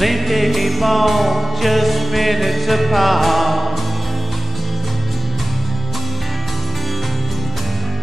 Day born, just minutes apart.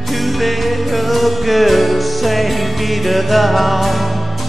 Two little girls, same beat of the heart.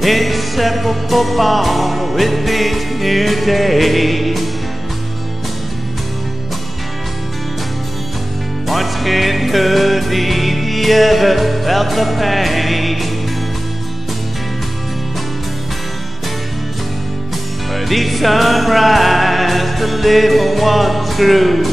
Inseparable bond with each new day. One skin could leave the other felt the pain. But each sunrise, the little ones grew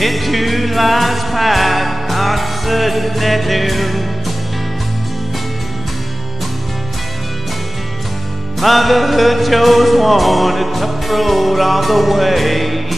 into life's path uncertain and new. Motherhood chose one, a tough road on the way.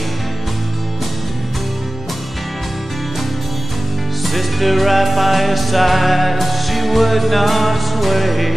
Sister right by her side, she would not sway.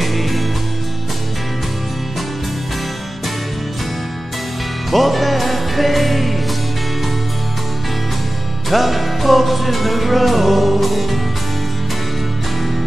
Both had faced tough folks in the road.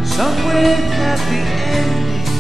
Some with happy endings,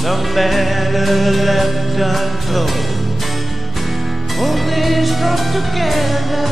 some better left untold. Only strung together,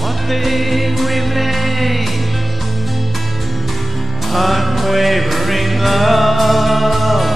One thing remains, unwavering love.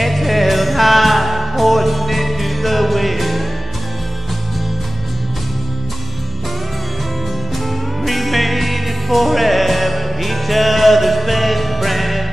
Heads held high, holding into the wind. Remaining forever, each other's best friend.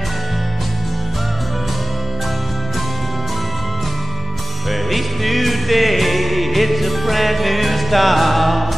But each new day, it's a brand new start.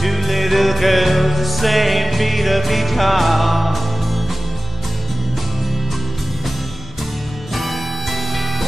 Two little girls, the same beat of each heart.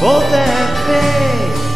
Both that face,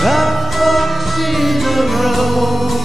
tough folks in the road.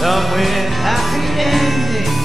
Some with happy endings,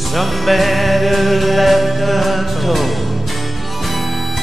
some better left untold.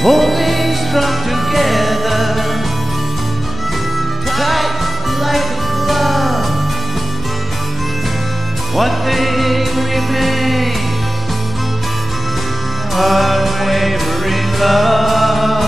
Only strung together tight like a glove. One thing remains, unwavering love.